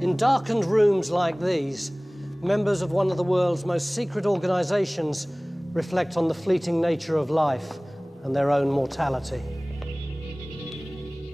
In darkened rooms like these, members of one of the world's most secret organizations reflect on the fleeting nature of life and their own mortality.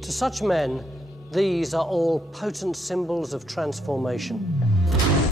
To such men, these are all potent symbols of transformation.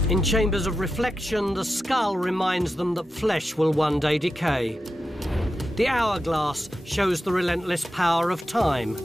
In chambers of reflection, the skull reminds them that flesh will one day decay. The hourglass shows the relentless power of time.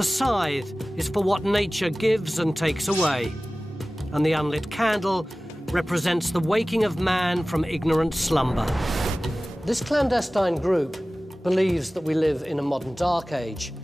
The scythe is for what nature gives and takes away. And the unlit candle represents the waking of man from ignorant slumber. This clandestine group believes that we live in a modern dark age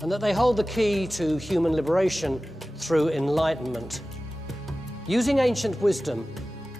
and that they hold the key to human liberation through enlightenment. Using ancient wisdom,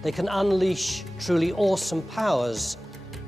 they can unleash truly awesome powers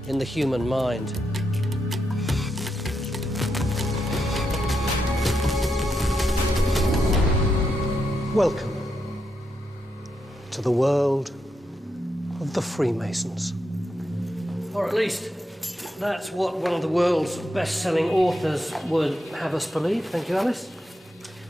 in the human mind. Welcome to the world of the Freemasons. Or at least that's what one of the world's best-selling authors would have us believe. Thank you, Alice.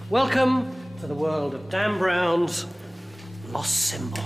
Welcome to the world of Dan Brown's Lost Symbol.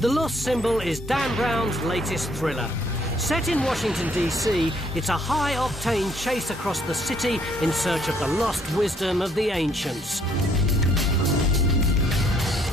The Lost Symbol is Dan Brown's latest thriller. Set in Washington, D.C., it's a high-octane chase across the city in search of the lost wisdom of the ancients.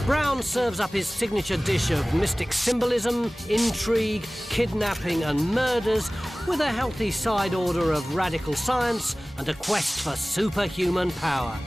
Brown serves up his signature dish of mystic symbolism, intrigue, kidnapping and murders with a healthy side order of radical science and a quest for superhuman power.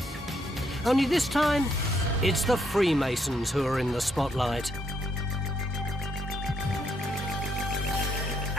Only this time, it's the Freemasons who are in the spotlight.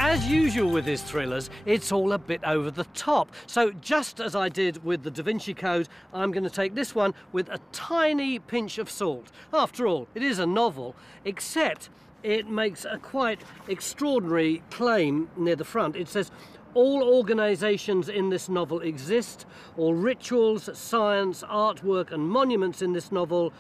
As usual with his thrillers, it's all a bit over the top. So just as I did with the Da Vinci Code, I'm going to take this one with a tiny pinch of salt. After all, it is a novel, except it makes a quite extraordinary claim near the front. It says, all organisations in this novel exist. All rituals, science, artwork and monuments in this novel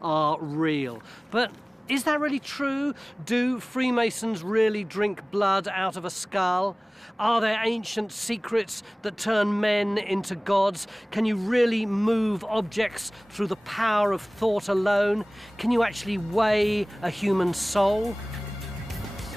are real. But is that really true? Do Freemasons really drink blood out of a skull? Are there ancient secrets that turn men into gods? Can you really move objects through the power of thought alone? Can you actually weigh a human soul?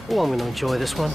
Oh, I'm going to enjoy this one.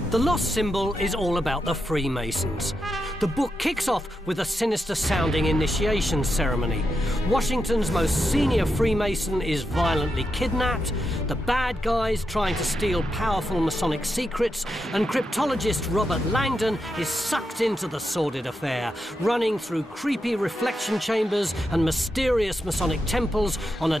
The Lost Symbol is all about the Freemasons. The book kicks off with a sinister sounding initiation ceremony. Washington's most senior Freemason is violently kidnapped, the bad guys trying to steal powerful Masonic secrets, and cryptologist Robert Langdon is sucked into the sordid affair, running through creepy reflection chambers and mysterious Masonic temples on a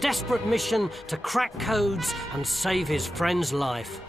desperate mission to crack codes and save his friend's life.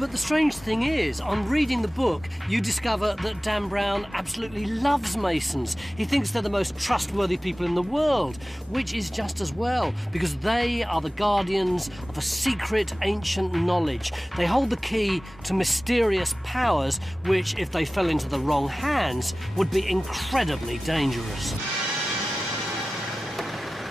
But the strange thing is, on reading the book, you discover that Dan Brown absolutely loves Masons. He thinks they're the most trustworthy people in the world, which is just as well, because they are the guardians of a secret ancient knowledge. They hold the key to mysterious powers, which, if they fell into the wrong hands, would be incredibly dangerous.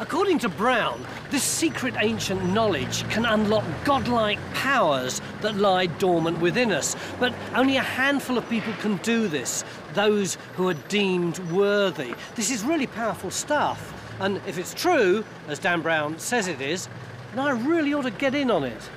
According to Brown, this secret ancient knowledge can unlock godlike powers that lie dormant within us. But only a handful of people can do this, those who are deemed worthy. This is really powerful stuff. And if it's true, as Dan Brown says it is, then I really ought to get in on it.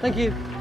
Thank you.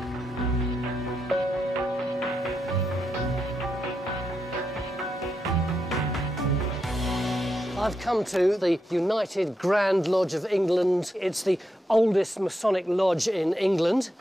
I've come to the United Grand Lodge of England. It's the oldest Masonic lodge in England.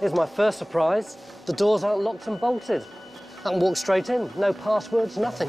Here's my first surprise. The doors aren't locked and bolted. I can walk straight in, no passwords, nothing.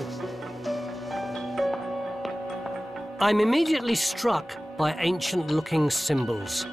I'm immediately struck by ancient-looking symbols.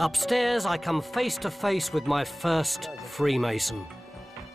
Upstairs, I come face to face with my first Freemason.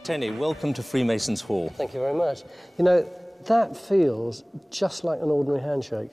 Tony, welcome to Freemasons Hall. Thank you very much. You know, that feels just like an ordinary handshake.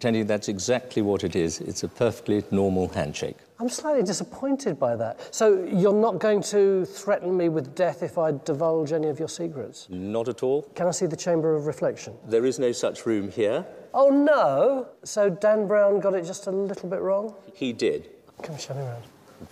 Tony, that's exactly what it is. It's a perfectly normal handshake. I'm slightly disappointed by that. So you're not going to threaten me with death if I divulge any of your secrets? Not at all. Can I see the chamber of reflection? There is no such room here. Oh, no? So Dan Brown got it just a little bit wrong? He did. Come show me around.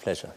Pleasure.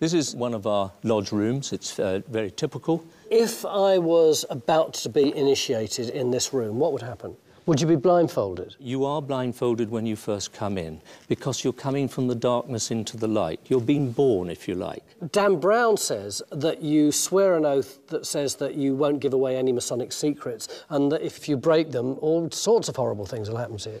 This is one of our lodge rooms. It's uh, very typical. If I was about to be initiated in this room, what would happen? Would you be blindfolded? You are blindfolded when you first come in because you're coming from the darkness into the light. You're being born, if you like. Dan Brown says that you swear an oath that says that you won't give away any Masonic secrets and that if you break them, all sorts of horrible things will happen to you.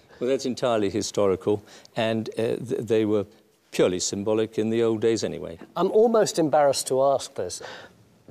Well, that's entirely historical, and uh, th- they were purely symbolic in the old days anyway. I'm almost embarrassed to ask this.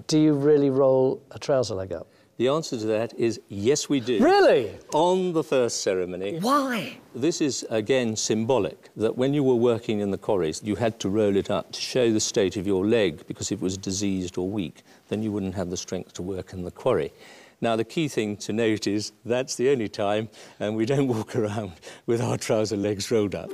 Do you really roll a trouser leg up? The answer to that is yes, we do. Really? On the first ceremony. Why? This is again symbolic that when you were working in the quarries, you had to roll it up to show the state of your leg because if it was diseased or weak, then you wouldn't have the strength to work in the quarry. Now, the key thing to note is that's the only time, and we don't walk around with our trouser legs rolled up.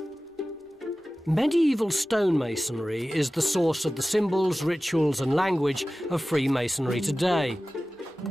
Medieval stonemasonry is the source of the symbols, rituals, and language of Freemasonry today.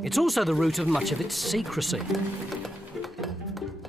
It's also the root of much of its secrecy.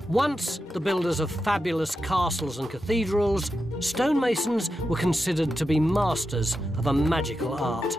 Once the builders of fabulous castles and cathedrals, stonemasons were considered to be masters of a magical art.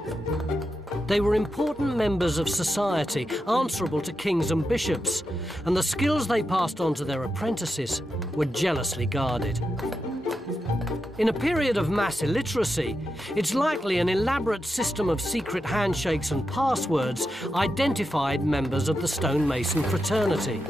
They were important members of society, answerable to kings and bishops, and the skills they passed on to their apprentices were jealously guarded. In a period of mass illiteracy, it's likely an elaborate system of secret handshakes and passwords identified members of the stonemason fraternity.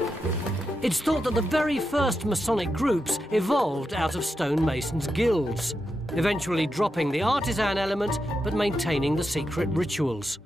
It's thought that the very first Masonic groups evolved out of stonemasons' guilds, eventually dropping the artisan element but maintaining the secret rituals.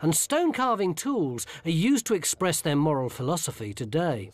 And stone carving tools are used to express their moral philosophy today.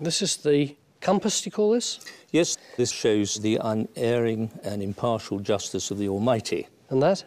This is the compass, do you call this? Yes, this shows the unerring and impartial justice of the Almighty. And that?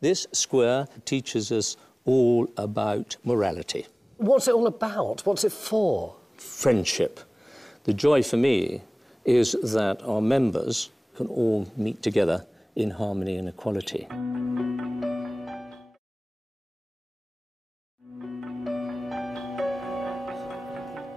This square teaches us all about morality, What's it all about? What's it for? friendship. The joy for me is that our members can all meet together in harmony and equality.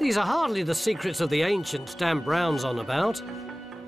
These are hardly the secrets of the ancients Dan Brown's on about.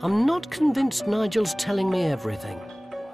I'm not convinced Nigel's telling me everything.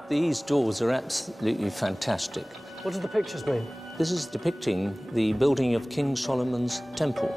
These doors are absolutely fantastic. What do the pictures mean? This is depicting the building of King Solomon's temple.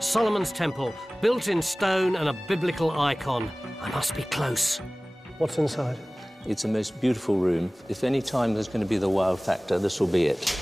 Solomon's Temple, built in stone and a biblical icon. I must be close. What's inside? It's a most beautiful room. If any time there's going to be the wow factor, this will be it.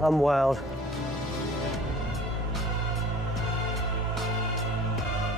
I'm wild.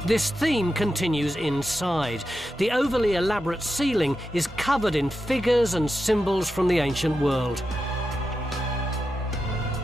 This theme continues inside. The overly elaborate ceiling is covered in figures and symbols from the ancient world.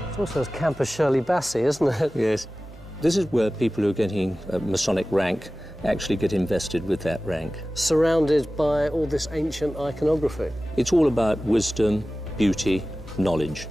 It's also Campus Shirley Bassey, isn't it? Yes. This is where people who are getting a Masonic rank actually get invested with that rank. Surrounded by all this ancient iconography. It's all about wisdom, beauty, knowledge.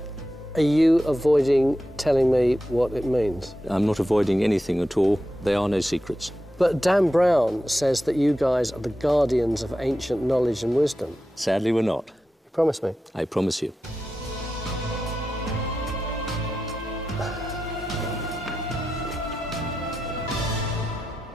Are you avoiding telling me what it means? I'm not avoiding anything at all. There are no secrets. But Dan Brown says that you guys are the guardians of ancient knowledge and wisdom. Sadly, we're not. You promise me? I promise you.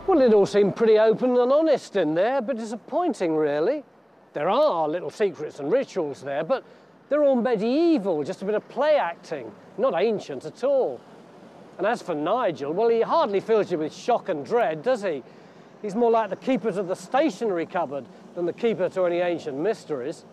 Well, it all seemed pretty open and honest in there, but disappointing, really. There are little secrets and rituals there, but they're all medieval, just a bit of play acting, not ancient at all. And as for Nigel, well, he hardly fills you with shock and dread, does he? He's more like the keeper to the stationery cupboard than the keeper to any ancient mysteries.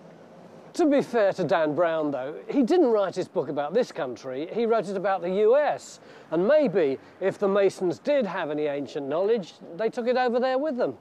To be fair to Dan Brown, though, he didn't write his book about this country, he wrote it about the US. And maybe if the Masons did have any ancient knowledge, they took it over there with them.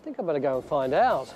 I think I better go and find out.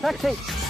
Taxi!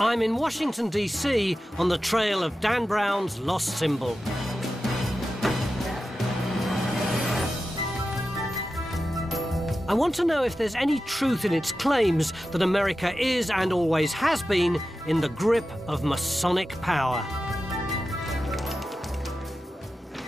I'm in Washington, D.C. on the trail of Dan Brown's lost symbol. I want to know if there's any truth in its claims that America is and always has been in the grip of Masonic power.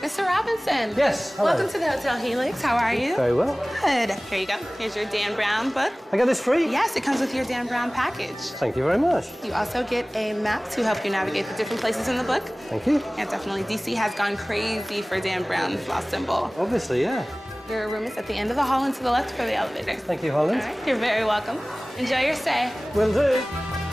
Mr. Robinson. Yes. Welcome to the Hotel Helix. How are you? Very well. Good. Here you go. Here's your Dan Brown book. I got this free? Yes, it comes with your Dan Brown package. Thank you very much. You also get a map to help you navigate the different places in the book. Thank you. And definitely, DC has gone crazy for Dan Brown's lost symbol. Obviously, yeah. Your room is at the end of the hall and to the left for the elevator. Thank you, Holland. All right, you're very welcome. Enjoy your stay. Will do.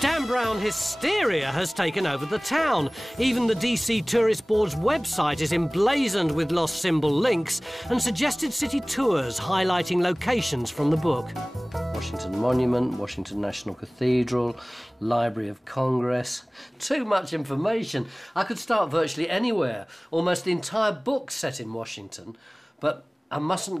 Dan Brown hysteria has taken over the town. Even the DC Tourist Board's website is emblazoned with lost symbol links and suggested city tours highlighting locations from the book. Washington Monument, Washington National Cathedral, Library of Congress. Too much information. I could start virtually anywhere. Almost the entire book set in Washington. But I mustn't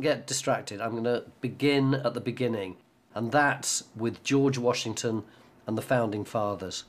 get distracted. I'm going to begin at the beginning. And that's with George Washington and the Founding Fathers.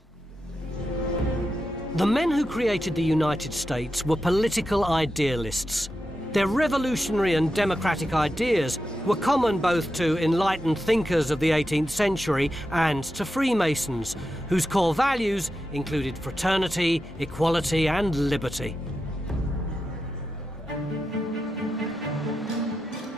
The men who created the United States were political idealists. Their revolutionary and democratic ideas were common both to enlightened thinkers of the 18th century and to Freemasons, whose core values included fraternity, equality, and liberty.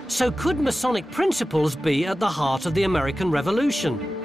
So could Masonic principles be at the heart of the American Revolution?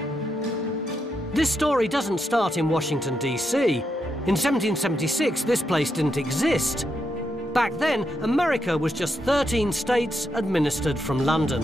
This story doesn't start in Washington, D.C. In 1776, this place didn't exist. Back then, America was just 13 states administered from London.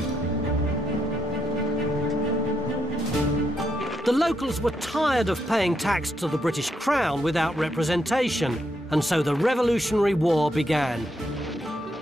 The locals were tired of paying tax to the British Crown without representation, and so the Revolutionary War began.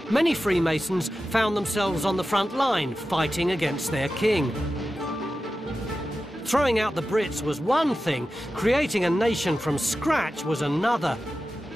Many Freemasons found themselves on the front line, fighting against their king. Throwing out the Brits was one thing, creating a nation from scratch was another.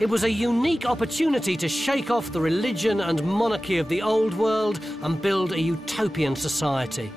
It was a unique opportunity to shake off the religion and monarchy of the old world and build a utopian society.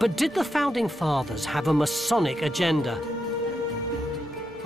But did the Founding Fathers have a Masonic agenda?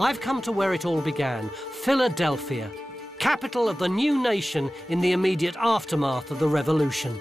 I've come to where it all began, Philadelphia, capital of the new nation in the immediate aftermath of the Revolution.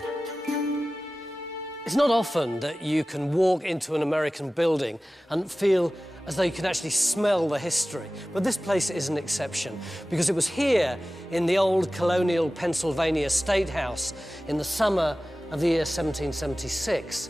It's not often that you can walk into an American building and feel as though you can actually smell the history. But this place is an exception because it was here in the old colonial Pennsylvania State House in the summer of the year 1776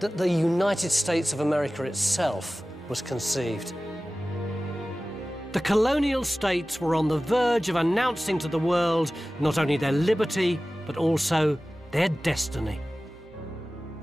that the United States of America itself was conceived. The colonial states were on the verge of announcing to the world not only their liberty, but also their destiny.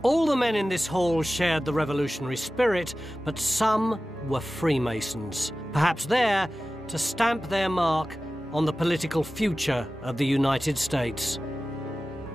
All the men in this hall shared the revolutionary spirit, but some were Freemasons, perhaps there to stamp their mark on the political future of the United States.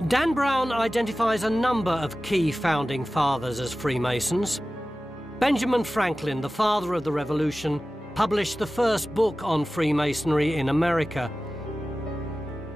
Dan Brown identifies a number of key founding fathers as Freemasons. Benjamin Franklin, the father of the Revolution, published the first book on Freemasonry in America,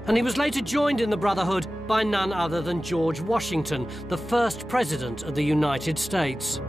and he was later joined in the Brotherhood by none other than George Washington, the first President of the United States.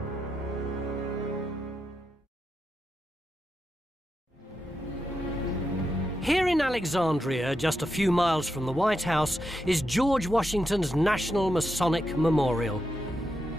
Here in Alexandria, just a few miles from the White House, is George Washington's National Masonic Memorial.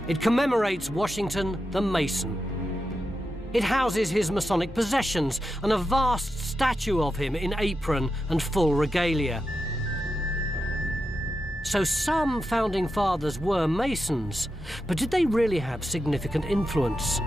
It commemorates Washington the Mason. It houses his Masonic possessions and a vast statue of him in apron and full regalia. So some founding fathers were Masons, but did they really have significant influence?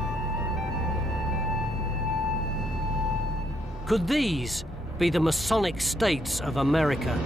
Could these be the Masonic states of America?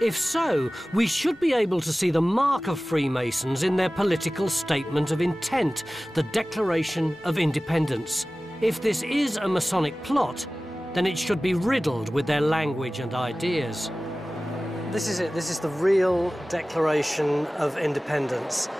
If so, we should be able to see the mark of Freemasons in their political statement of intent, the Declaration of Independence. If this is a Masonic plot, then it should be riddled with their language and ideas. This is it. This is the real Declaration of Independence.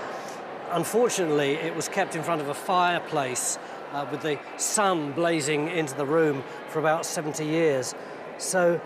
Unfortunately, it was kept in front of a fireplace uh, with the sun blazing into the room for about 70 years. So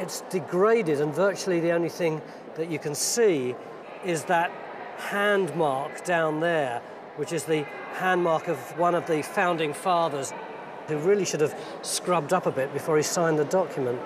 it's degraded, and virtually the only thing that you can see is that hand mark down there, which is the hand mark of one of the founding fathers who really should have scrubbed up a bit before he signed the document.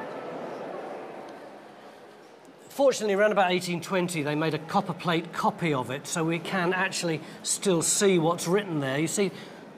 Fortunately, around about 1820, they made a copperplate copy of it, so we can actually still see what's written there. You see,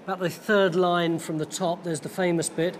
about the third line from the top, there's the famous bit.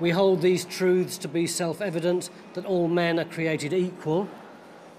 We hold these truths to be self evident that all men are created equal.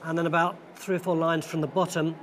And then, about three or four lines from the bottom,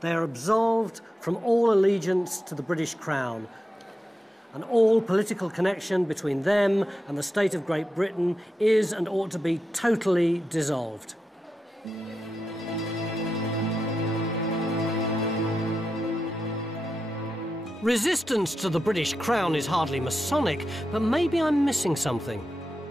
they are absolved from all allegiance to the British Crown. And all political connection between them and the state of Great Britain is and ought to be totally dissolved. Resistance to the British Crown is hardly Masonic, but maybe I'm missing something.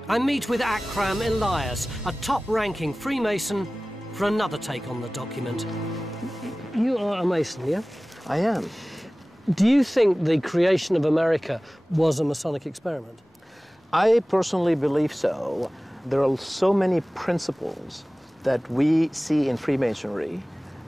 I meet with Akram Elias, a top ranking Freemason, for another take on the document. You are a Mason, yeah? I am. Do you think the creation of America was a Masonic experiment? I personally believe so. There are so many principles that we see in Freemasonry,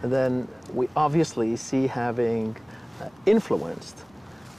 and then we obviously see having uh, influenced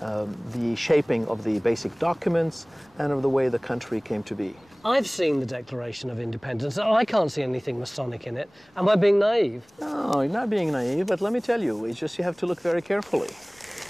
um, the shaping of the basic documents and of the way the country came to be. I've seen the Declaration of Independence. and I can't see anything Masonic in it. Am I being naive? No, you're not being naive, but let me tell you, it's just you have to look very carefully.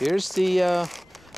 Here's the uh,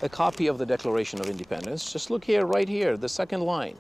a copy of the Declaration of Independence. Just look here, right here, the second line.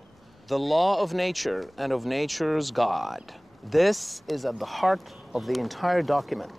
The law of nature and of nature's God. This is at the heart of the entire document.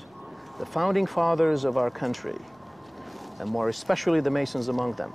The founding fathers of our country and more especially the Masons among them,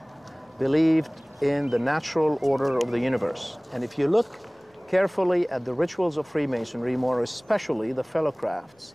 believed in the natural order of the universe. And if you look carefully at the rituals of Freemasonry, more especially the Fellowcrafts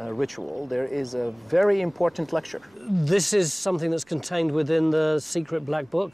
uh, ritual, there is a very important lecture. This is something that's contained within the secret black book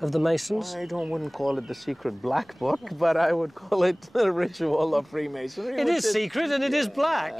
of the Masons? I don't wouldn't call it the secret black book, but I would call it the ritual of Freemasonry. It is, is secret and it yes. is black.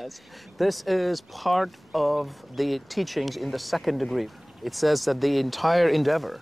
This is part of the teachings in the second degree. It says that the entire endeavor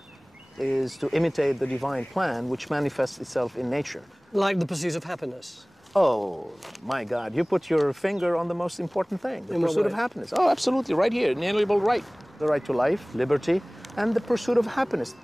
is to imitate the divine plan which manifests itself in nature. Like the pursuit of happiness? Oh, my God, you put your finger on the most important thing, the in pursuit of happiness. Oh, absolutely, right here, inalienable right. The right to life, liberty, and the pursuit of happiness.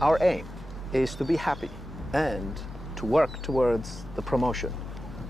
Our aim is to be happy and to work towards the promotion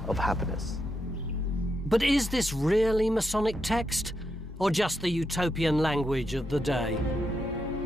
of happiness. But is this really Masonic text? or just the utopian language of the day.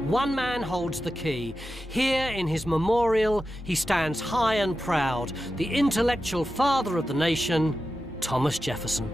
One man holds the key. Here in his memorial, he stands high and proud, the intellectual father of the nation, Thomas Jefferson.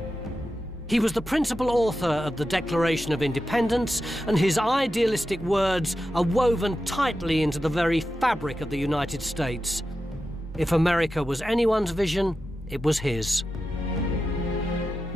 He was the principal author of the Declaration of Independence, and his idealistic words are woven tightly into the very fabric of the United States. If America was anyone's vision, it was his.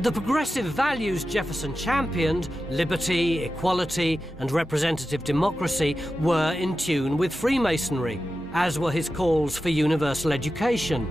The progressive values Jefferson championed, liberty, equality, and representative democracy, were in tune with Freemasonry, as were his calls for universal education.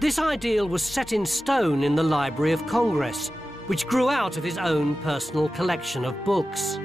This ideal was set in stone in the Library of Congress, which grew out of his own personal collection of books.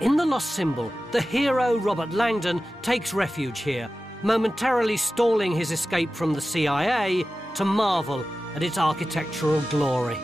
In The Lost Symbol, the hero Robert Langdon takes refuge here momentarily stalling his escape from the CIA to marvel at its architectural glory.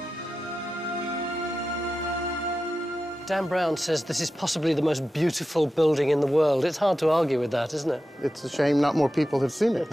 Dan Brown says this is possibly the most beautiful building in the world. It's hard to argue with that, isn't it? It's a shame not more people have seen it.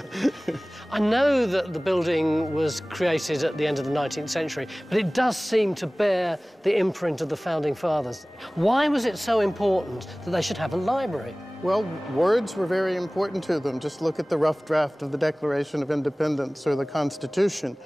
I know that the building was created at the end of the 19th century, but it does seem to bear the imprint of the founding fathers. Why was it so important that they should have a library? Well, words were very important to them. Just look at the rough draft of the Declaration of Independence or the Constitution.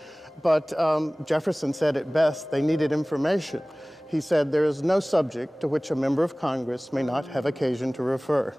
But um, Jefferson said it best they needed information. He said, There is no subject to which a member of Congress may not have occasion to refer.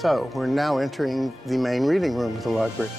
So, we're now entering the main reading room of the library.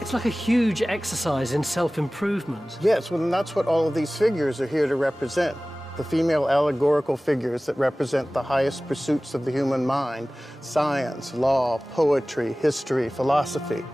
It's like a huge exercise in self-improvement. Yes, well, and that's what all of these figures are here to represent. The female allegorical figures that represent the highest pursuits of the human mind, science, law, poetry, history, philosophy.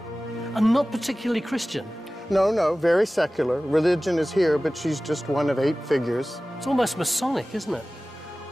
And not particularly Christian? No, no, very secular. Religion is here, but she's just one of eight figures. It's almost Masonic, isn't it?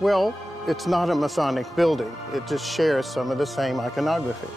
Well, it's not a Masonic building. It just shares some of the same iconography.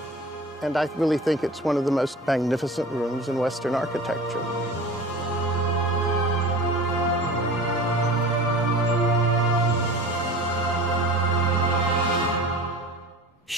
And I really think it's one of the most magnificent rooms in Western architecture.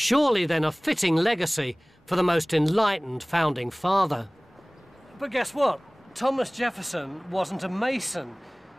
Surely then a fitting legacy for the most enlightened founding father. But guess what? Thomas Jefferson wasn't a Mason.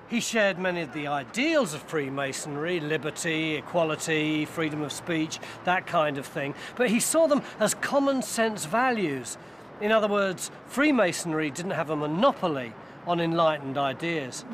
He shared many of the ideals of Freemasonry liberty, equality, freedom of speech, that kind of thing. But he saw them as common sense values. In other words, Freemasonry didn't have a monopoly on enlightened ideas.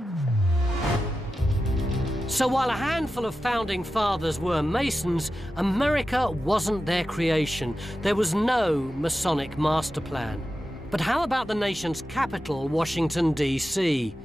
So while a handful of founding fathers were Masons, America wasn't their creation. There was no Masonic master plan. But how about the nation's capital, Washington, D.C.?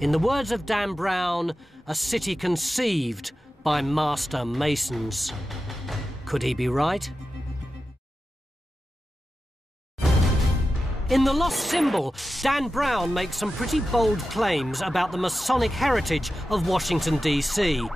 In the words of Dan Brown, a city conceived by master masons. Could he be right? In The Lost Symbol, Dan Brown makes some pretty bold claims about the Masonic heritage of Washington, D.C.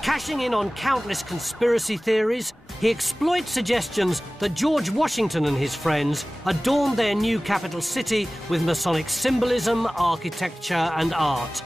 Cashing in on countless conspiracy theories, he exploits suggestions that George Washington and his friends adorned their new capital city with Masonic symbolism, architecture, and art.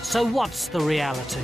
So, what's the reality?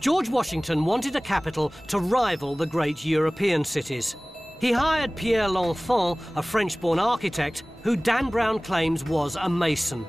George Washington wanted a capital to rival the great European cities. He hired Pierre L'Enfant, a French born architect, who Dan Brown claims was a Mason.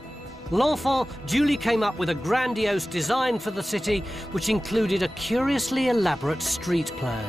L'Enfant duly came up with a grandiose design for the city, which included a curiously elaborate street plan.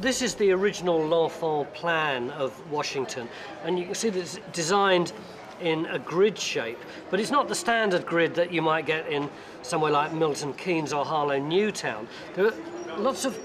This is the original L'Enfant plan of Washington, and you can see that it's designed in a grid shape, but it's not the standard grid that you might get in somewhere like Milton Keynes or Harlow Newtown. There are lots of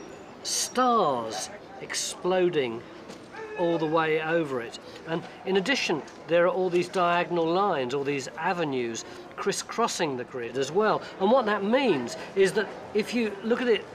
stars exploding all the way over it. And in addition, there are all these diagonal lines, all these avenues crisscrossing the grid as well. And what that means is that if you look at it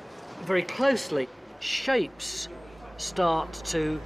very closely, shapes start to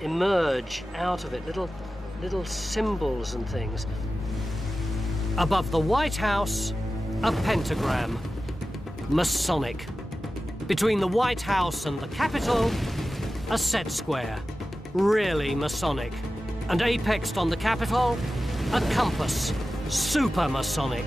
emerge out of it, little, little symbols and things. Above the White House, a pentagram, Masonic. Between the White House and the Capitol, a set square, really Masonic. And apexed on the Capitol, a compass, super Masonic.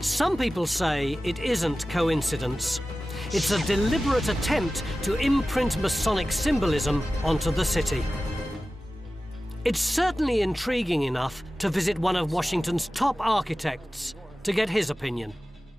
Some people say it isn't coincidence. It's a deliberate attempt to imprint Masonic symbolism onto the city. It's certainly intriguing enough to visit one of Washington's top architects to get his opinion.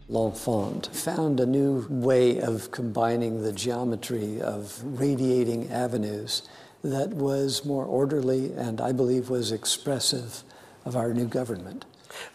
L'Enfant found a new way of combining the geometry of radiating avenues that was more orderly and I believe was expressive of our new government.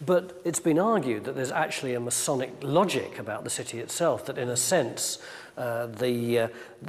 But it's been argued that there's actually a Masonic logic about the city itself, that in a sense, uh, the, uh,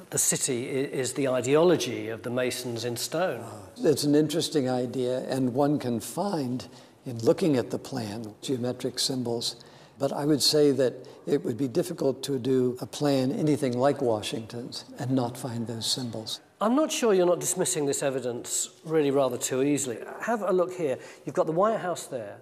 the city is the ideology of the Masons in stone. It's an interesting idea, and one can find in looking at the plan geometric symbols. But I would say that it would be difficult to do a plan anything like Washington's and not find those symbols. I'm not sure you're not dismissing this evidence really rather too easily. Have a look here. You've got the White House there,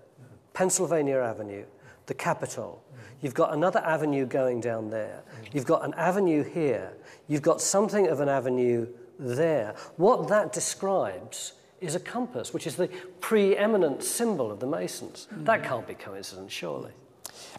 Pennsylvania Avenue, the Capitol. You've got another avenue going down there. You've got an avenue here. You've got something of an avenue there. What that describes is a compass, which is the preeminent symbol of the Masons. Mm. That can't be coincidence, surely.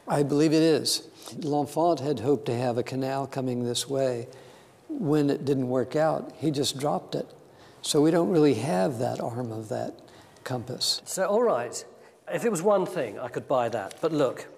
I believe it is. L'Enfant had hoped to have a canal coming this way. When it didn't work out, he just dropped it. So we don't really have that arm of that compass. So, all right, if it was one thing, I could buy that. But look,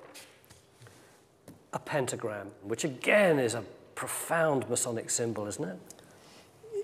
a pentagram, which again is a profound Masonic symbol, isn't it?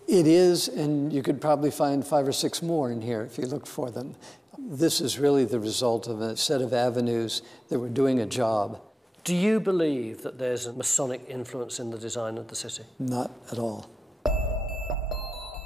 It is, and you could probably find five or six more in here if you looked for them. This is really the result of a set of avenues that were doing a job. Do you believe that there's a Masonic influence in the design of the city? Not at all.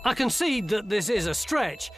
I concede that this is a stretch,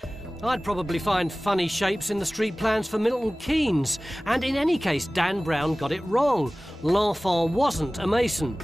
I'd probably find funny shapes in the street plans for Milton Keynes. And in any case, Dan Brown got it wrong. L'Enfant wasn't a Mason.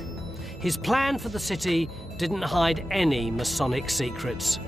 His plan for the city didn't hide any Masonic secrets.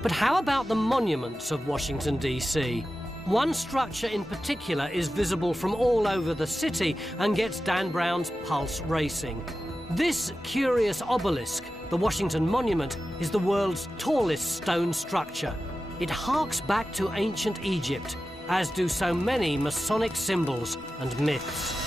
But how about the monuments of Washington, D.C.? One structure in particular is visible from all over the city and gets Dan Brown's pulse racing. This curious obelisk, the Washington Monument, is the world's tallest stone structure. It harks back to ancient Egypt, as do so many Masonic symbols and myths.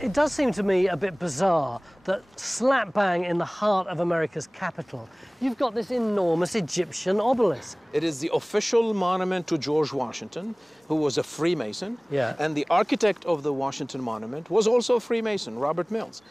It does seem to me a bit bizarre that slap bang in the heart of America's capital, you've got this enormous Egyptian obelisk. It is the official monument to George Washington, who was a Freemason. Yeah. And the architect of the Washington Monument was also a Freemason, Robert Mills.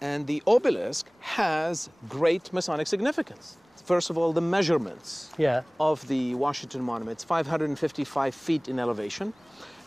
And the obelisk has great Masonic significance. First of all, the measurements Yeah. of the Washington Monument. It's 555 feet in elevation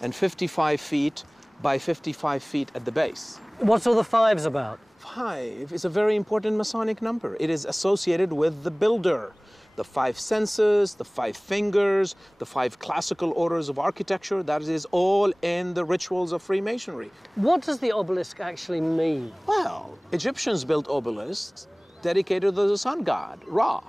and 55 feet by 55 feet at the base. What's all the fives about? Five is a very important Masonic number. It is associated with the builder. The five senses, the five fingers, the five classical orders of architecture, that is all in the rituals of Freemasonry. What does the obelisk actually mean? Well, Egyptians built obelisks dedicated to the sun god, Ra.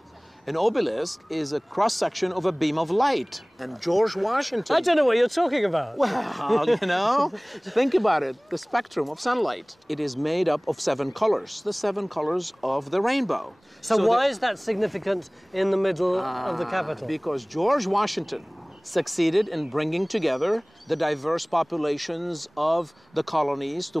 An obelisk is a cross section of a beam of light. And George Washington. I don't know what you're talking about. Well, you know, think about it the spectrum of sunlight. It is made up of seven colors, the seven colors of the rainbow. so, the- why is that significant in the middle of the ah, capital? Because George Washington succeeded in bringing together the diverse populations of the colonies to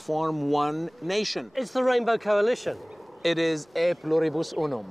form one nation. It's the Rainbow Coalition. It is a pluribus unum,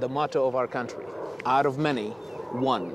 the motto of our country. Out of many, one.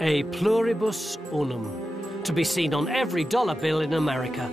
A pluribus unum, to be seen on every dollar bill in America.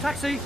Taxi!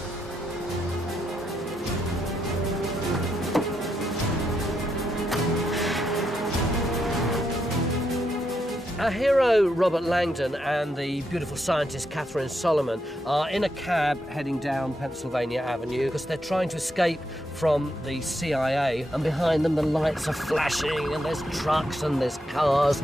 Our hero Robert Langdon and the beautiful scientist Catherine Solomon are in a cab heading down Pennsylvania Avenue because they're trying to escape from the CIA. And behind them, the lights are flashing, and there's trucks and there's cars.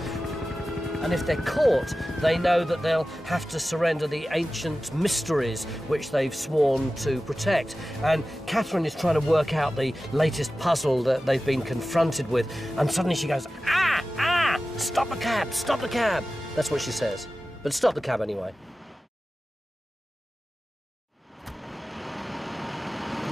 And if they're caught, they know that they'll have to surrender the ancient mysteries which they've sworn to protect. And Catherine is trying to work out the latest puzzle that they've been confronted with. And suddenly she goes, Ah, ah, stop the cab, stop the cab. That's what she says. But stop the cab anyway.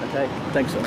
Okay, thanks, sir.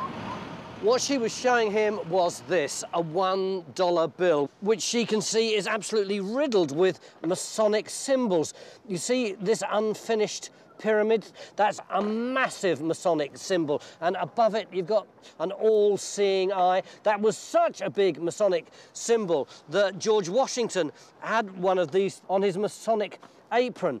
What she was showing him was this a one dollar bill, which she can see is absolutely riddled with Masonic symbols. You see this unfinished pyramid? That's a massive Masonic symbol. And above it, you've got an all seeing eye. That was such a big Masonic symbol that George Washington had one of these on his Masonic apron.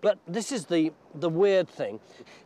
But this is the, the weird thing.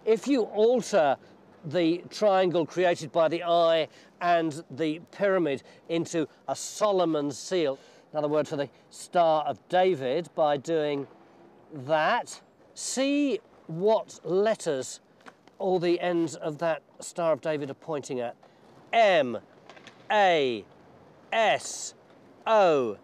If you alter the triangle created by the eye and the pyramid into a Solomon's seal, another word for the Star of David, by doing that, see what letters all the ends of that Star of David are pointing at. M, A, S, O,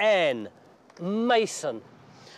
N, Mason.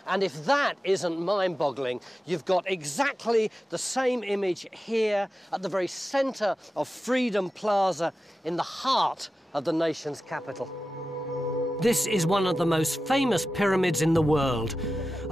And if that isn't mind boggling, you've got exactly the same image here at the very centre of Freedom Plaza in the heart of the nation's capital. This is one of the most famous pyramids in the world.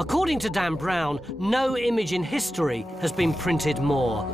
According to Dan Brown, no image in history has been printed more.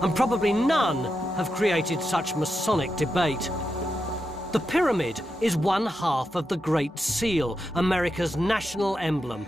And probably none have created such Masonic debate. The pyramid is one half of the Great Seal, America's national emblem.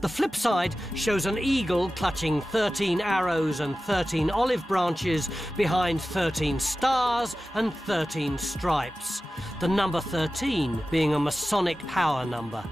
The flip side shows an eagle clutching 13 arrows and 13 olive branches behind 13 stars and 13 stripes. The number 13 being a Masonic power number.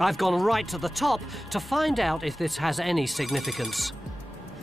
I've gone right to the top to find out if this has any significance.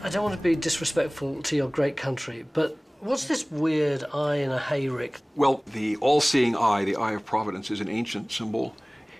I don't want to be disrespectful to your great country, but what's this weird eye in a hayrick? Well, the all seeing eye, the eye of providence, is an ancient symbol.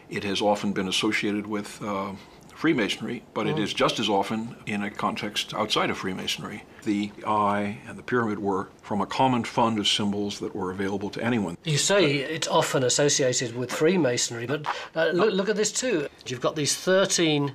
It has often been associated with uh, Freemasonry, but it is just as often in a context outside of Freemasonry. The eye and the pyramid were from a common fund of symbols that were available to anyone. You say it's often associated with Freemasonry, but uh, look, look at this too. You've got these 13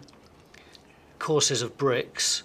courses of bricks,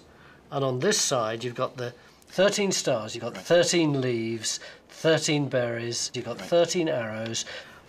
and on this side you've got the 13 stars, you've got 13 leaves, 13 berries, you've got 13 arrows.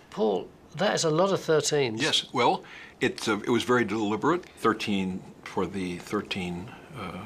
Paul, that is a lot of 13s. Yes, well, it, uh, it was very deliberate. 13 for the 13 uh,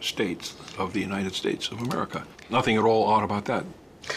states of the United States of America. Nothing at all odd about that.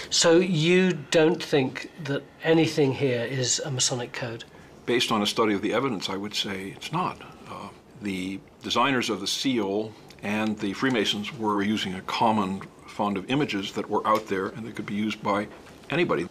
So you don't think that anything here is a Masonic code? Based on a study of the evidence, I would say it's not. Uh, the designers of the seal and the Freemasons were using a common fund of images that were out there and that could be used by anybody.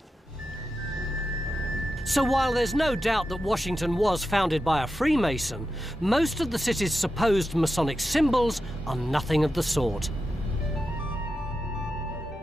So while there's no doubt that Washington was founded by a Freemason, most of the city's supposed Masonic symbols are nothing of the sort.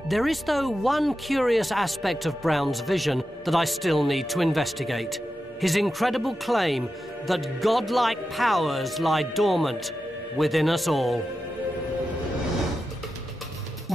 There is, though, one curious aspect of Brown's vision that I still need to investigate. His incredible claim that godlike powers lie dormant within us all.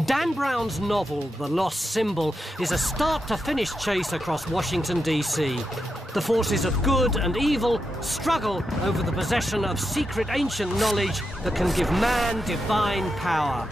Dan Brown's novel, The Lost Symbol, is a start to finish chase across Washington, D.C. The forces of good and evil struggle over the possession of secret ancient knowledge that can give man divine power.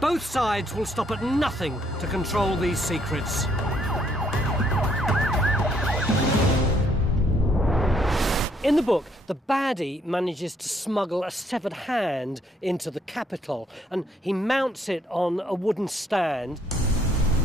Both sides will stop at nothing to control these secrets. In the book, the baddie manages to smuggle a severed hand into the capital and he mounts it on a wooden stand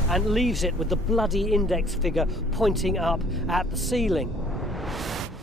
and leaves it with the bloody index figure pointing up at the ceiling.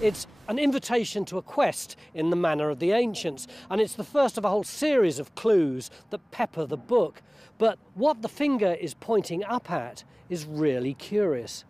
It's an invitation to a quest in the manner of the ancients, and it's the first of a whole series of clues that pepper the book. But what the finger is pointing up at is really curious.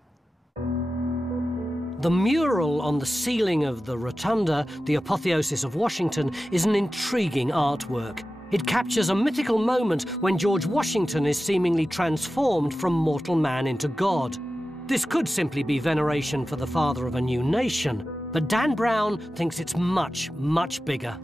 The mural on the ceiling of the rotunda, the apotheosis of Washington, is an intriguing artwork. It captures a mythical moment when George Washington is seemingly transformed from mortal man into God. This could simply be veneration for the father of a new nation, but Dan Brown thinks it's much, much bigger.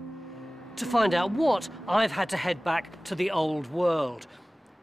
To find out what, I've had to head back to the old world.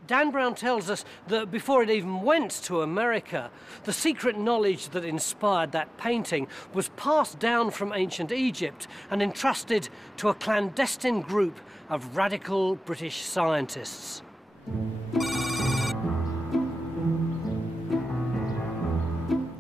Dan Brown tells us that before it even went to America, the secret knowledge that inspired that painting was passed down from ancient Egypt and entrusted to a clandestine group of radical British scientists.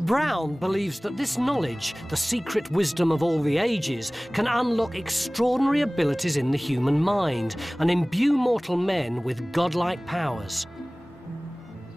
Brown believes that this knowledge, the secret wisdom of all the ages, can unlock extraordinary abilities in the human mind and imbue mortal men with godlike powers.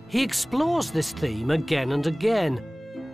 He explores this theme again and again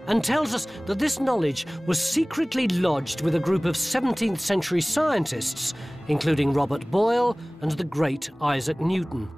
and tells us that this knowledge was secretly lodged with a group of 17th century scientists, including Robert Boyle and the great Isaac Newton.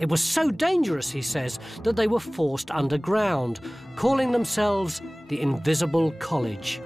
It was so dangerous, he says, that they were forced underground, calling themselves the Invisible College.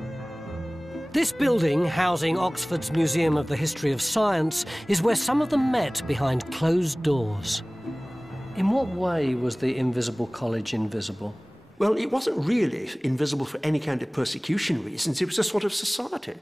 This building, housing Oxford's Museum of the History of Science, is where some of them met behind closed doors. In what way was the Invisible College invisible? Well, it wasn't really invisible for any kind of persecution reasons. It was a sort of society,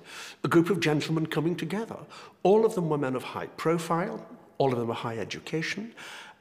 a group of gentlemen coming together. All of them were men of high profile, all of them were high education,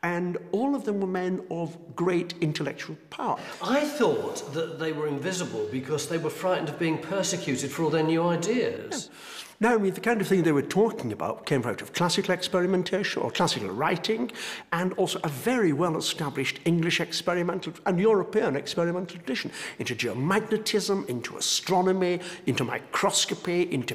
and all of them were men of great intellectual power. I thought that they were invisible because they were frightened of being persecuted for all their new ideas. Yeah. Now, I mean, the kind of thing they were talking about came out of classical experimentation or classical writing, and also a very well established English experimental and European experimental tradition into geomagnetism, into astronomy, into microscopy, into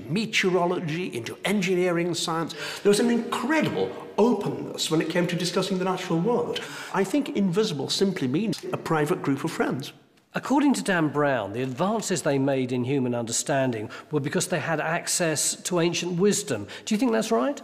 meteorology, into engineering science. There was an incredible openness when it came to discussing the natural world. I think invisible simply means a private group of friends. According to Dan Brown, the advances they made in human understanding were because they had access to ancient wisdom. Do you think that's right?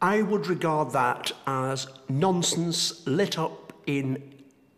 I would regard that as nonsense lit up in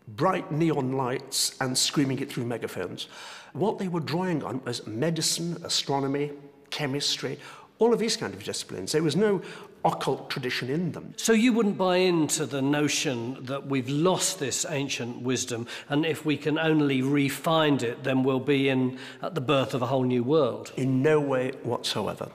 bright neon lights and screaming it through megaphones. What they were drawing on was medicine, astronomy, chemistry, all of these kind of disciplines. There was no occult tradition in them. So you wouldn't buy into the notion that we've lost this ancient wisdom, and if we can only re-find it, then we'll be in at the birth of a whole new world? In no way whatsoever.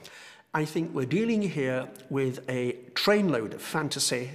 I think we're dealing here with a trainload of fantasy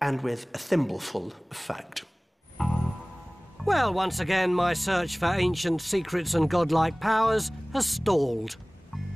and with a thimbleful of fact. Well, once again, my search for ancient secrets and godlike powers has stalled.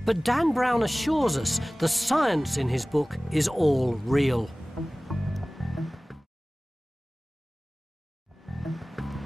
But Dan Brown assures us the science in his book is all real.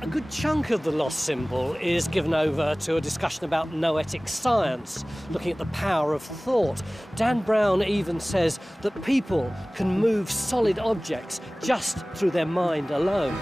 A good chunk of the lost symbol is given over to a discussion about noetic science, looking at the power of thought. Dan Brown even says that people can move solid objects just through their mind alone.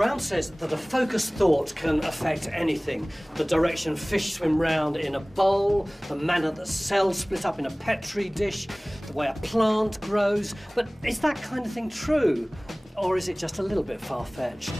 Brown says that a focused thought can affect anything. The direction fish swim round in a bowl, the manner that cells split up in a petri dish, the way a plant grows. But is that kind of thing true? Or is it just a little bit far fetched?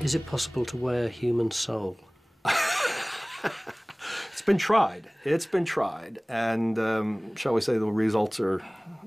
Is it possible to wear a human soul? it's been tried. It's been tried. And um, shall we say the results are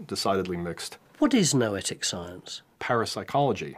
decidedly mixed. What is noetic science? Parapsychology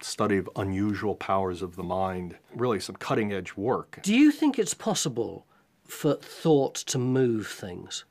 study of unusual powers of the mind, really some cutting edge work. Do you think it's possible for thought to move things?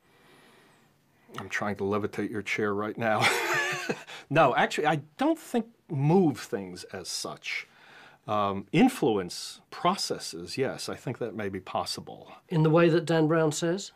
I'm trying to levitate your chair right now. no, actually, I don't think move things as such. Um, influence processes, yes, I think that may be possible. In the way that Dan Brown says?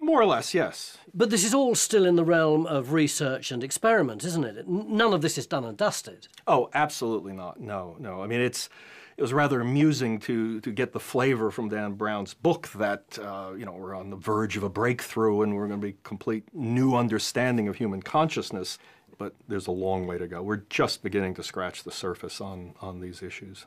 More or less, yes. But this is all still in the realm of research and experiment, isn't it? None of this is done and dusted. Oh, absolutely not. No, no. I mean, it's it was rather amusing to to get the flavor from Dan Brown's book that uh, you know we're on the verge of a breakthrough and we're going to be complete new understanding of human consciousness. But there's a long way to go. We're just beginning to scratch the surface on, on these issues.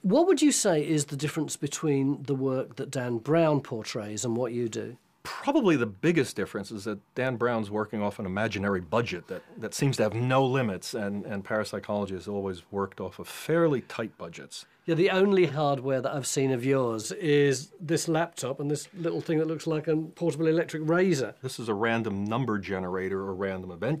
What would you say is the difference between the work that Dan Brown portrays and what you do? Probably the biggest difference is that Dan Brown's working off an imaginary budget that, that seems to have no limits, and, and parapsychology has always worked off of fairly tight budgets. Yeah, the only hardware that I've seen of yours is this laptop and this little thing that looks like a portable electric razor. This is a random number generator or random event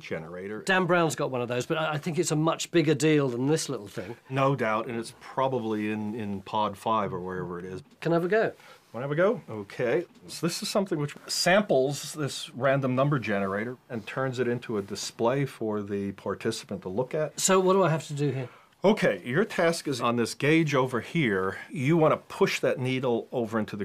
generator. Dan Brown's got one of those, but I think it's a much bigger deal than this little thing. No doubt, and it's probably in, in Pod 5 or wherever it is. Can I have a go? Want to have a go? Okay. So this is something which samples this random number generator and turns it into a display for the participant to look at. So what do I have to do here? Okay, your task is on this gauge over here. You want to push that needle over into the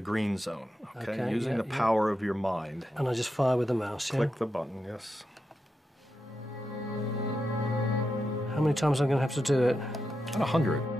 green zone, okay, okay using yeah, the yeah. power of your mind. And I just fire with the mouse, Click yeah? the button, yes. How many times am I going to have to do it? About a hundred.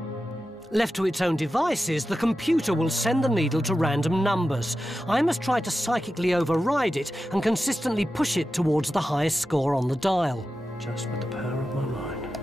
Left to its own devices, the computer will send the needle to random numbers. I must try to psychically override it and consistently push it towards the highest score on the dial. Just with the power of my mind.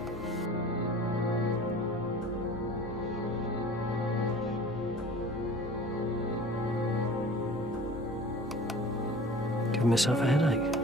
Giving myself a headache.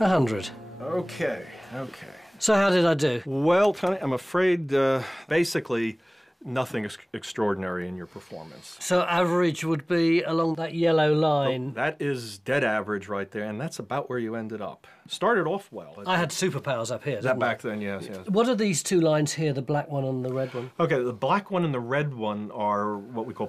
A hundred. Okay, okay. So how did I do? Well, Tony, I'm afraid uh, basically nothing ex extraordinary in your performance. So average would be along that yellow oh, line. Oh, that is dead average right there, and that's about where you ended up. Started off well. I had superpowers up here. That back I? then, yes, yes. What are these two lines here, the black one and the red one? Okay, the black one and the red one are what we call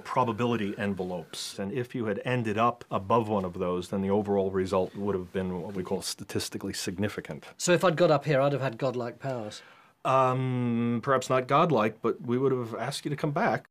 probability envelopes. And if you had ended up above one of those, then the overall result would have been what we call statistically significant. So if I'd got up here, I'd have had godlike powers. Um, perhaps not godlike, but we would have asked you to come back.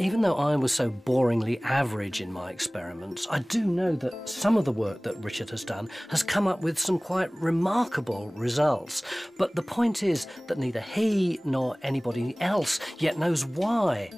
Even though I was so boringly average in my experiments, I do know that some of the work that Richard has done has come up with some quite remarkable results. But the point is that neither he nor anybody else yet knows why.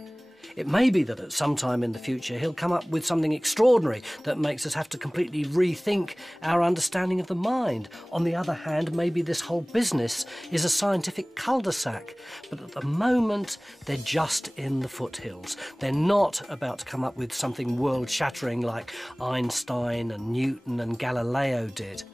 It may be that at some time in the future he'll come up with something extraordinary that makes us have to completely rethink our understanding of the mind. On the other hand, maybe this whole business is a scientific cul-de-sac. But at the moment, they're just in the foothills. They're not about to come up with something world-shattering like Einstein and Newton and Galileo did.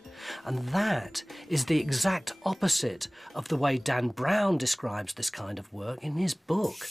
And that is the exact opposite of the way Dan Brown describes this kind of work in his book.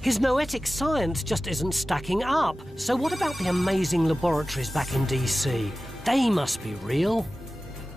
His noetic science just isn't stacking up. So what about the amazing laboratories back in DC? They must be real.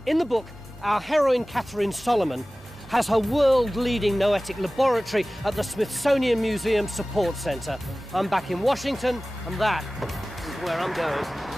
In the book, our heroine Katherine Solomon has her world-leading noetic laboratory at the Smithsonian Museum Support Center. I'm back in Washington, and that is where I'm going.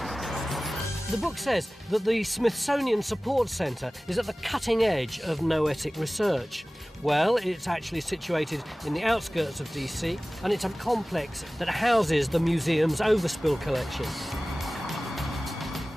The book says that the Smithsonian Support Center is at the cutting edge of noetic research. Well, it's actually situated in the outskirts of DC, and it's a complex that houses the museum's overspill collection.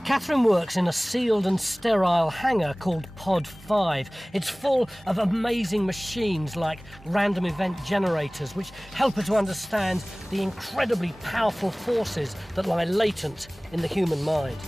Katherine works in a sealed and sterile hangar called Pod 5. It's full of amazing machines like random event generators, which help her to understand the incredibly powerful forces that lie latent in the human mind.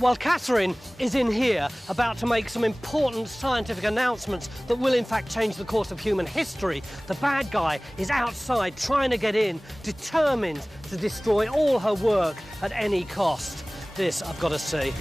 While Katherine is in here about to make some important scientific announcements that will in fact change the course of human history, the bad guy is outside trying to get in, determined to destroy all her work at any cost. This I've got to see.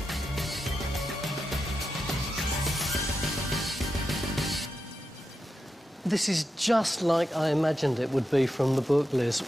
This is just like I imagined it would be from the book, Liz.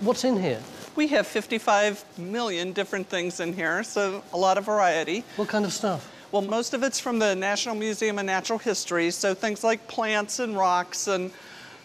What's in here? We have 55 million different things in here, so a lot of variety. What kind of stuff? Well, most of it's from the National Museum of Natural History, so things like plants and rocks and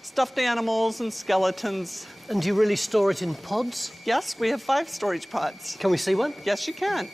stuffed animals and skeletons. And do you really store it in pods? Yes, we have five storage pods. Can we see one? Yes, you can.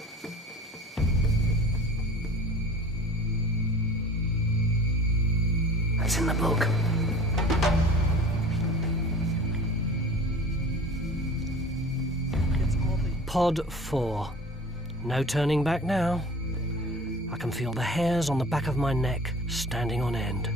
That's in the book. Pod 4. No turning back now. I can feel the hairs on the back of my neck standing on end.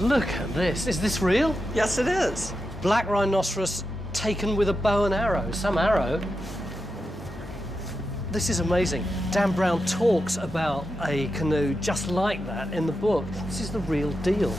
Look at this. Is this real? Yes, it is. Black rhinoceros taken with a bow and arrow. Some arrow. This is amazing. Dan Brown talks about a canoe just like that in the book. This is the real deal.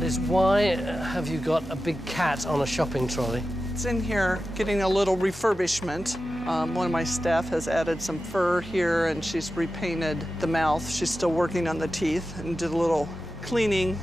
Liz, why have you got a big cat on a shopping trolley? It's in here getting a little refurbishment. Um, one of my staff has added some fur here and she's repainted the mouth. She's still working on the teeth and did a little cleaning.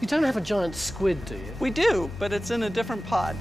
You don't have a giant squid, do you? We do, but it's in a different pod.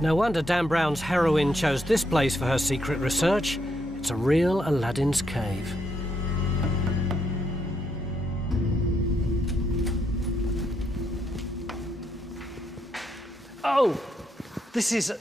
No wonder Dan Brown's heroine chose this place for her secret research. It's a real Aladdin's cave. Oh, this is,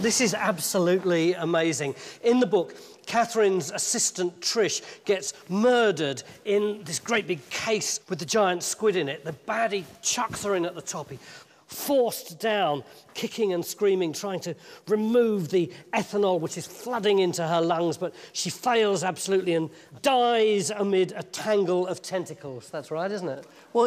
this is absolutely amazing. In the book, Katherine's assistant Trish gets murdered in this great big case with the giant squid in it. The baddie chucks her in at the top. He forced down, kicking and screaming, trying to remove the ethanol which is flooding into her lungs, but she fails absolutely and dies amid a tangle of tentacles. That's right, isn't it? Well,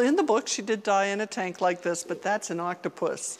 in the book, she did die in a tank like this, but that's an octopus.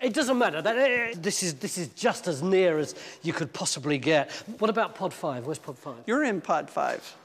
It doesn't matter. That, eh, this, is, this is just as near as you could possibly get. What about pod five? Where's pod five? You're in pod five.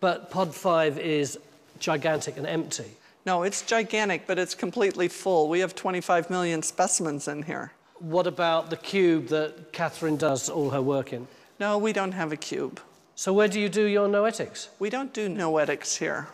But pod five is gigantic and empty. No, it's gigantic, but it's completely full. We have 25 million specimens in here. What about the cube that Katherine does all her work in? No, we don't have a cube. So where do you do your noetics? We don't do noetics here.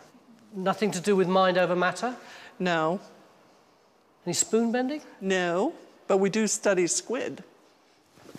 Nothing to do with mind over matter? No. Any spoon bending? No, but we do study squid.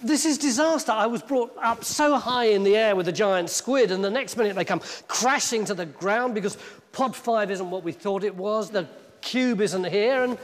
This is disaster. I was brought up so high in the air with a giant squid, and the next minute they come crashing to the ground because pod five isn't what we thought it was, the cube isn't here, and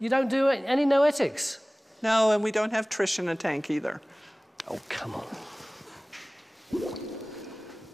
you don't do any noetics. No, and we don't have Trish in a tank either. Oh, come on.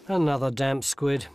Another damp squid.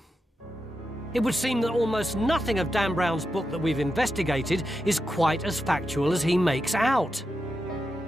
It would seem that almost nothing of Dan Brown's book that we've investigated is quite as factual as he makes out.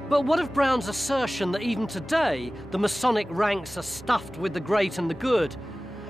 But what of Brown's assertion that even today the Masonic ranks are stuffed with the great and the good?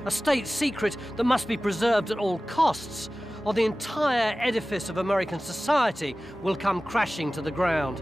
A state secret that must be preserved at all costs, or the entire edifice of American society will come crashing to the ground.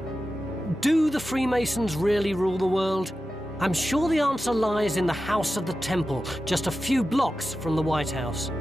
Do the Freemasons really rule the world? I'm sure the answer lies in the House of the Temple, just a few blocks from the White House.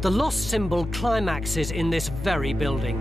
The lost symbol climaxes in this very building.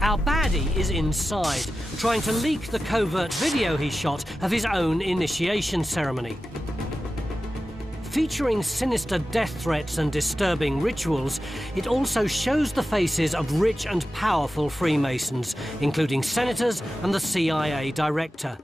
Our baddie is inside, trying to leak the covert video he shot of his own initiation ceremony. Featuring sinister death threats and disturbing rituals, it also shows the faces of rich and powerful Freemasons, including senators and the CIA director.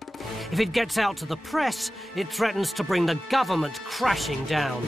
If it gets out to the press, it threatens to bring the government crashing down.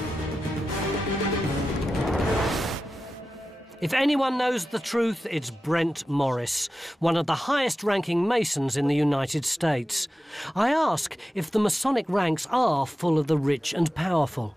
If anyone knows the truth, it's Brent Morris, one of the highest ranking Masons in the United States. I ask if the Masonic ranks are full of the rich and powerful.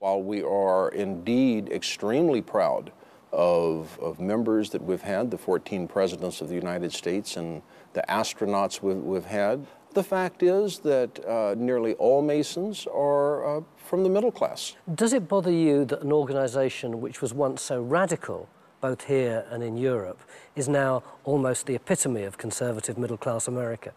While we are indeed extremely proud of, of members that we've had, the 14 presidents of the United States and the astronauts we've, we've had, the fact is that uh, nearly all Masons are uh, from the middle class. Does it bother you that an organization which was once so radical, both here and in Europe, is now almost the epitome of conservative middle class America?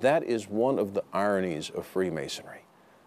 That is one of the ironies of Freemasonry.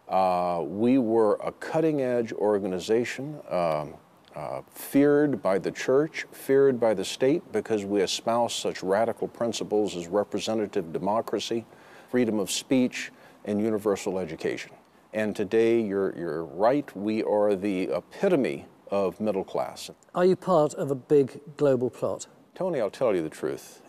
Uh, we were a cutting edge organization. Um, uh, feared by the church, feared by the state because we espouse such radical principles as representative democracy, freedom of speech, and universal education. And today, you're, you're right, we are the epitome of middle class. Are you part of a big global plot? Tony, I'll tell you the truth.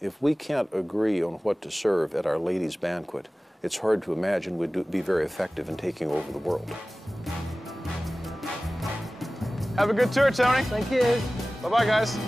If we can't agree on what to serve at Our Lady's banquet, it's hard to imagine we'd be very effective in taking over the world. Have a good tour, Tony. Thank you. Bye-bye, guys.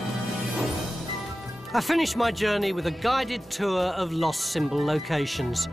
I finished my journey with a guided tour of lost symbol locations.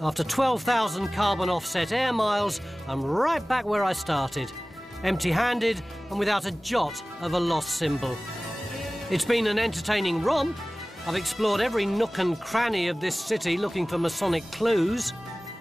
After 12,000 carbon offset air miles, I'm right back where I started, empty-handed and without a jot of a lost symbol. It's been an entertaining romp. I've explored every nook and cranny of this city looking for Masonic clues.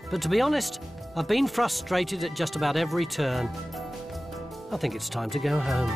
But to be honest, I've been frustrated at just about every turn. I think it's time to go home.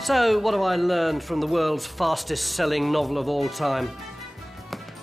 So, what have I learned from the world's fastest selling novel of all time?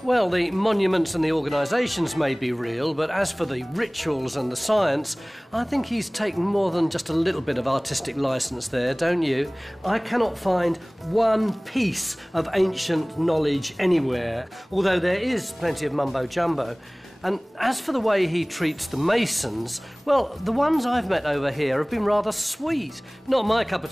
Well, the monuments and the organisations may be real, but as for the rituals and the science, I think he's taken more than just a little bit of artistic licence there, don't you? I cannot find one piece of ancient knowledge anywhere, although there is plenty of mumbo jumbo. And as for the way he treats the Masons, well, the ones I've met over here have been rather sweet. Not my cup of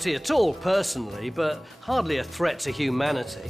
tea at all, personally, but hardly a threat to humanity.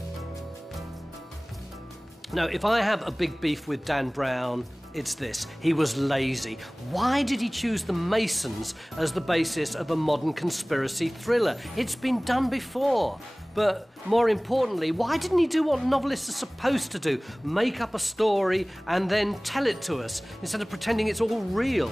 Now, if I have a big beef with Dan Brown, it's this. He was lazy. Why did he choose the Masons as the basis of a modern conspiracy thriller? It's been done before. But more importantly, why didn't he do what novelists are supposed to do? Make up a story and then tell it to us instead of pretending it's all real.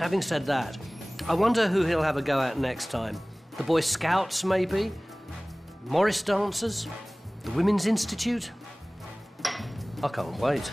Having said that, I wonder who he'll have a go at next time. The Boy Scouts, maybe? Morris dancers? The Women's Institute? I can't wait.